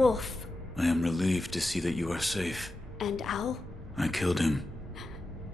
Wolf. I am relieved to see that you are safe. And Owl? I killed him.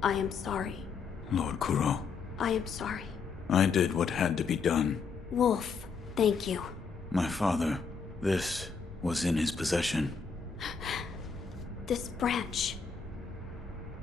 I am sorry. Lord Kuro. I am sorry. I did what had to be done. Wolf, thank you. My father, this was in his possession. This branch.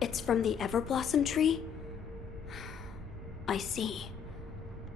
It's from the Everblossom tree? I see.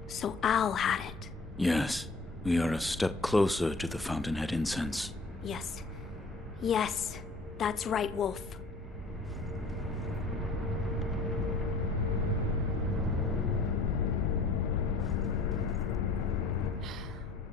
So Owl had it. Yes, we are a step closer to the Fountainhead incense. Yes. Yes, that's right, Wolf.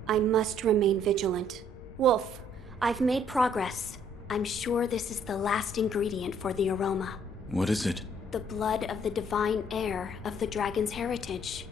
I must remain vigilant. Wolf, I've made progress. I'm sure this is the last ingredient for the aroma. What is it? The blood of the divine heir of the dragon's heritage.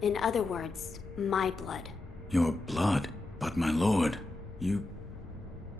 In other words, my blood. Your blood? But my lord, you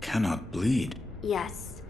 cannot bleed. Yes,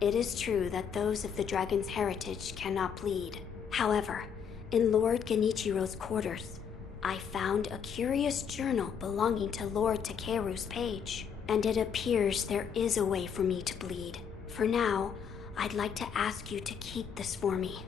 it is true that those of the dragon's heritage cannot bleed. However, in Lord Genichiro's quarters, I found a curious journal belonging to Lord Takeru's page, and it appears there is a way for me to bleed. For now, I'd like to ask you to keep this for me.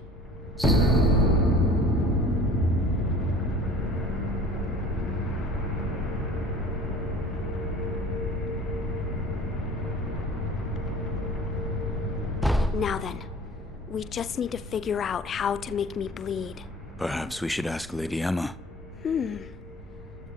We just need to figure out how to make me bleed. Perhaps we should ask Lady Emma. Hmm.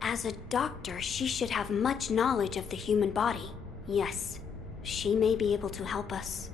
As a doctor, she should have much knowledge of the human body. Yes, she may be able to help us.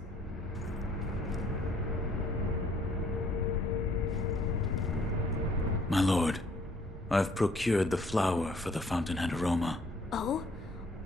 My lord, I've procured the flower for the Fountainhead aroma. Oh?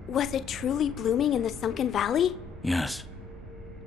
Was it truly blooming in the sunken valley? Yes,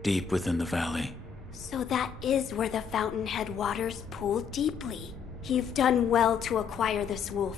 deep within the valley. So that is where the fountainhead waters pool deeply. You've done well to acquire this wolf.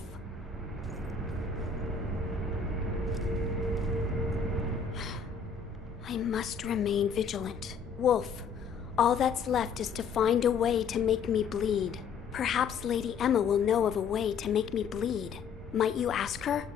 I must remain vigilant. Wolf, all that's left is to find a way to make me bleed. Perhaps Lady Emma will know of a way to make me bleed. Might you ask her?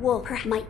Wolf, might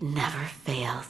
never fails.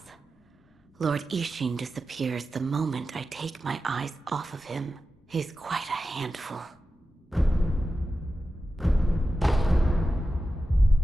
Lord Isshin disappears the moment I take my eyes off of him. He's quite a handful.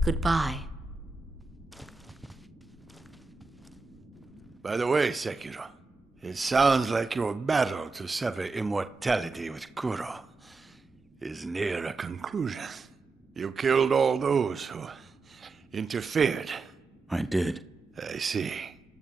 Goodbye. By the way, Sekiro, it sounds like your battle to sever immortality with Kuro is near a conclusion. You killed all those who interfered. I did. I see.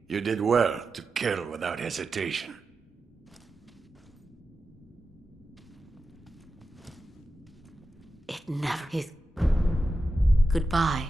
You did well to kill without hesitation. It never is. Goodbye.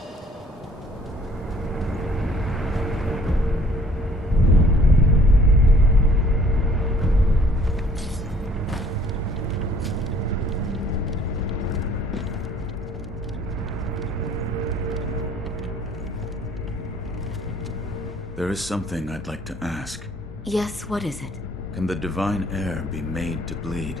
Is something I'd like to ask. Yes, what is it? Can the divine heir be made to bleed?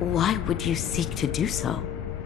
Why would you seek to do so?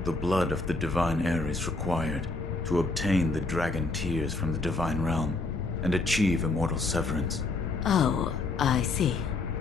The blood of the divine heir is required to obtain the dragon tears from the divine realm and achieve immortal severance. Oh, I see.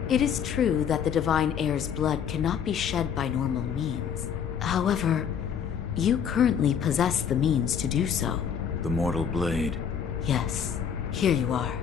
It is true that the divine heir's blood cannot be shed by normal means. However, you currently possess the means to do so. The mortal blade. Yes, here you are.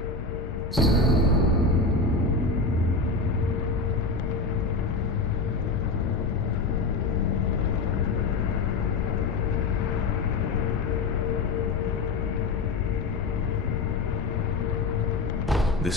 This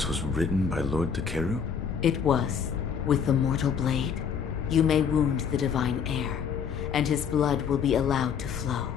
was written by Lord Takeru? It was. With the mortal blade, you may wound the divine heir, and his blood will be allowed to flow.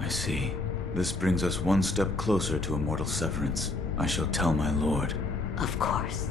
I see. This brings us one step closer to immortal severance. I shall tell my lord. Of course.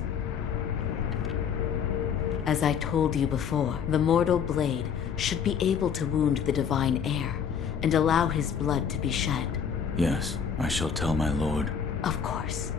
As I told you before, the mortal blade should be able to wound the divine heir and allow his blood to be shed. Yes, I shall tell my lord. Of course.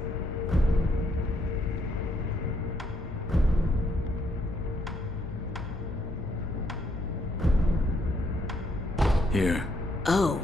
Here. Oh,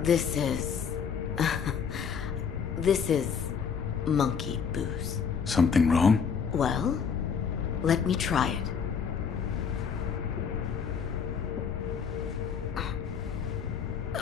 this is. this is monkey booze. Something wrong? Well, let me try it.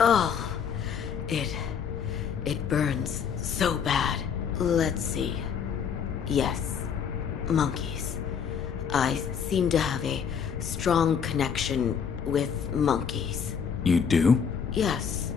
Oh, it. it burns so bad. Let's see. Yes, monkeys. I seem to have a strong connection with monkeys. You do? Yes.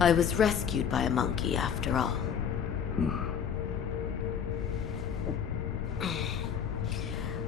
I was rescued by a monkey after all. Hmm.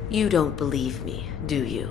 You don't believe me, do you?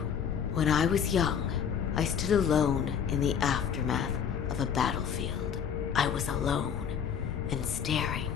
When I was young, I stood alone in the aftermath of a battlefield. I was alone and staring,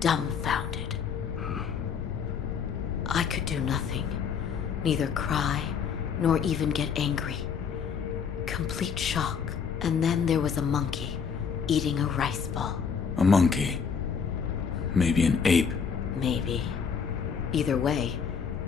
dumbfounded. I could do nothing, neither cry nor even get angry. Complete shock. And then there was a monkey eating a rice ball. A monkey. Maybe an ape. Maybe. Either way,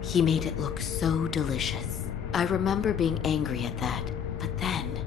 he made it look so delicious. I remember being angry at that, but then.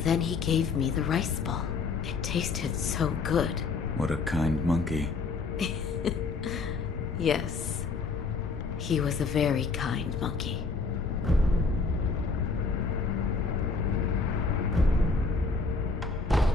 Then he gave me the rice ball. It tasted so good. What a kind monkey. Yes. He was a very kind monkey.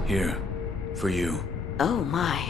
Here. For you. Oh my.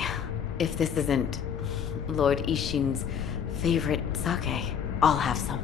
If this isn't Lord Isshin's favorite sake, I'll have some.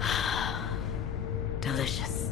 Delicious.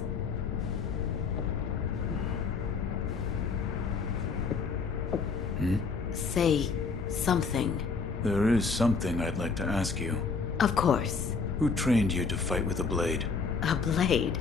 Hmm? Say something. There is something I'd like to ask you. Of course. Who trained you to fight with a blade? A blade.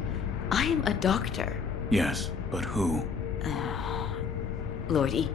I am a doctor. Yes, but who? Lord E.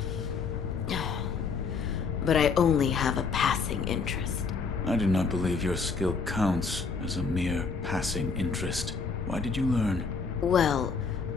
But I only have a passing interest. I do not believe your skill counts as a mere passing interest. Why did you learn? Well,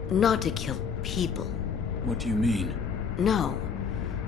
not to kill people. What do you mean? No.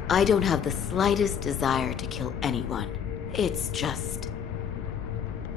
I don't have the slightest desire to kill anyone. It's just.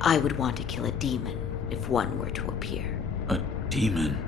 I would want to kill a demon if one were to appear. A demon?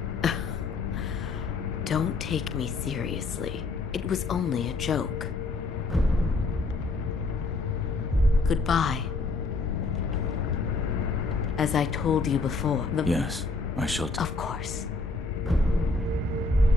Don't take me seriously. It was only a joke. Goodbye. As I told you before, the. Yes, I shall. Of course.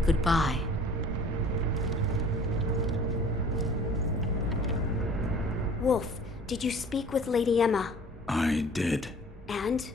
Goodbye. Wolf, did you speak with Lady Emma? I did. And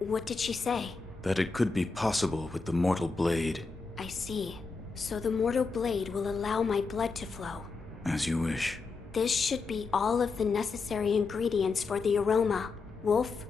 what did she say? That it could be possible with the mortal blade. I see. So the mortal blade will allow my blood to flow. As you wish. This should be all of the necessary ingredients for the aroma. Wolf,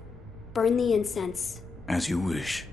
burn the incense. As you wish.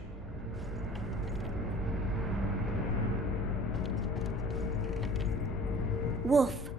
Wolf,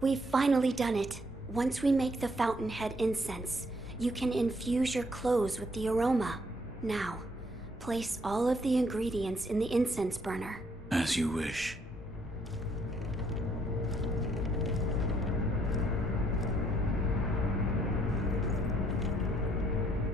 we've finally done it. Once we make the fountainhead incense, you can infuse your clothes with the aroma. Now, place all of the ingredients in the incense burner. As you wish.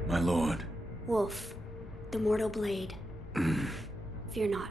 My lord. Wolf, the mortal blade. Fear not.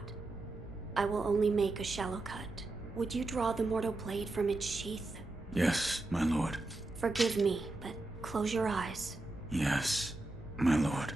I will only make a shallow cut. Would you draw the mortal blade from its sheath? Yes, my lord. Forgive me, but close your eyes. Yes, my lord.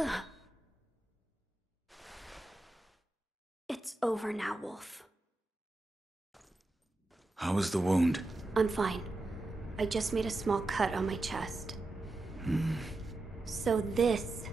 It's over now, Wolf. How is the wound? I'm fine. I just made a small cut on my chest. Hmm. So this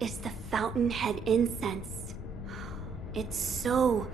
is the Fountainhead incense. It's so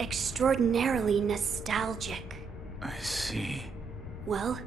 extraordinarily nostalgic. I see. Well,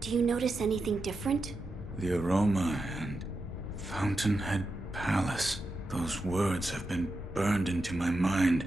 do you notice anything different? The aroma Fountainhead Palace. Those words have been burned into my mind.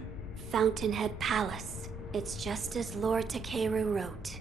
Fountainhead Palace. It's just as Lord Takeru wrote.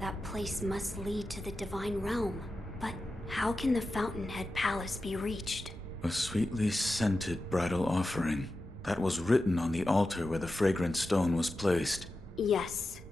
That place must lead to the Divine Realm. But how can the Fountainhead Palace be reached? A sweetly scented bridal offering. That was written on the altar where the fragrant stone was placed. Yes.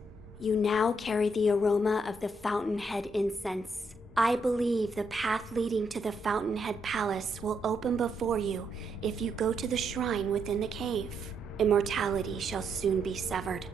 You now carry the aroma of the Fountainhead incense. I believe the path leading to the Fountainhead Palace will open before you if you go to the shrine within the cave. Immortality shall soon be severed.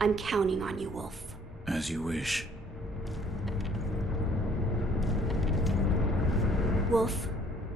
I'm counting on you, Wolf. As you wish. Wolf,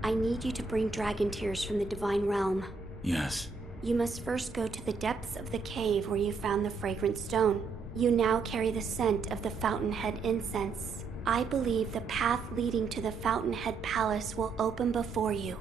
I need you to bring dragon tears from the Divine Realm. Yes. You must first go to the depths of the cave where you found the fragrant stone. You now carry the scent of the Fountainhead incense. I believe the path leading to the Fountainhead Palace will open before you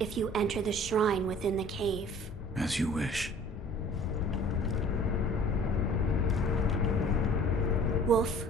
if you enter the shrine within the cave. As you wish. Wolf,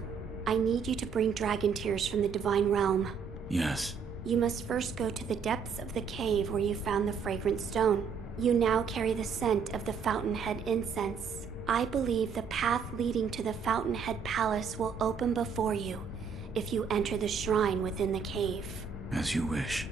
I need you to bring dragon tears from the Divine Realm. Yes. You must first go to the depths of the cave where you found the fragrant stone. You now carry the scent of the Fountainhead incense. I believe the path leading to the Fountainhead Palace will open before you if you enter the shrine within the cave. As you wish.